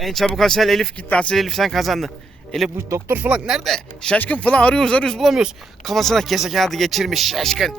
En çabuk Asel Elif gitti. Asel Elif sen kazandın. Elif bu doktor falan nerede? Şaşkın falan arıyoruz arıyoruz bulamıyoruz. Kafasına kese kağıdı geçirmiş şaşkın.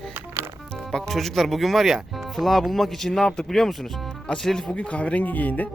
Bak çocuklar bugün var ya Fla bulmak için ne yaptık biliyor musunuz? Asel Elif bugün kahverengi giyindi.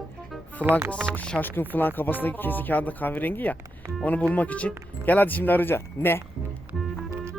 Flan, şaşkın falan kafasındaki kese kağıdı kahverengi ya. Onu bulmak için. Gel hadi şimdi arayacağız. Ne?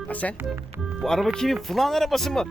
Asel? Bu araba kimin? Flan arabası mı?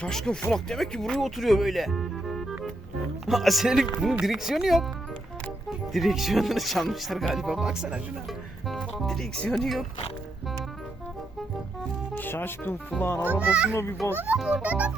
Şaşkın Flak demek ki buraya oturuyor böyle. Asel Elif bunun direksiyonu yok. Direksiyonunu çalmışlar galiba. Baksana şuna. Direksiyonu yok. Şaşkın falan arabasına bir bak. Burada da mum var.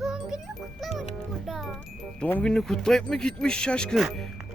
Doğum gününü kutlamış burada. Doğum gününü kutlayıp mı gitmiş şaşkın?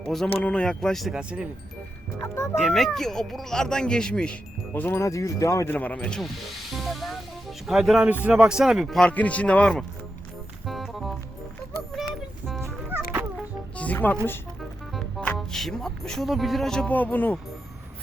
O zaman ona yaklaştık Asel Elif. Aa, baba. Demek ki o buralardan geçmiş. O zaman hadi yürü devam edelim aramaya çabuk. Şu kaydıran üstüne baksana bir parkın içinde var mı? baba buraya bir atmış. Çizik mi atmış? Kim atmış olabilir acaba bunu?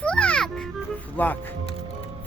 Flak. Flak.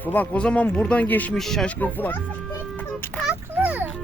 Flak o zaman buradan geçmiş şaşkın Flak. Kaklı.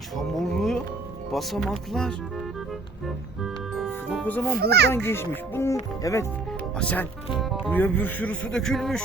Çamurlu basamaklar. Flak o zaman buradan geçmiş. Bunun evet. Asel buraya bir sürü su dökülmüş.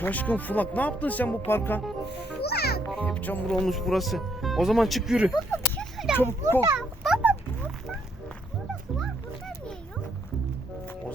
Şaşkın Flak ne yaptın sen bu parka? Flak. Hep çamur olmuş burası. O zaman çık yürü. Çabuk kol. Baba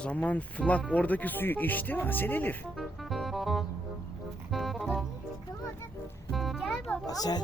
zaman Flak oradaki suyu içti mi Asel Elif? Gel baba. Asel.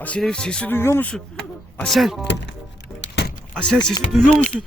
Asel Elif sesi duyuyor musun? Asel. Asel sesi duyuyor musun?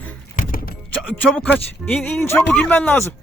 Ça- çabuk kaç. İn, in çabuk inmen lazım.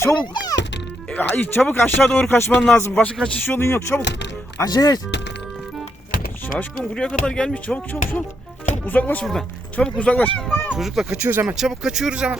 Çabuk. E, Hayır çabuk aşağı doğru kaçman lazım. Başka kaçış yolun yok. Çabuk. Acele et. Şaşkın buraya kadar gelmiş. Çabuk çabuk çabuk. Çabuk uzaklaş buradan. Çabuk uzaklaş. Çocukla kaçıyoruz hemen. Çabuk kaçıyoruz hemen.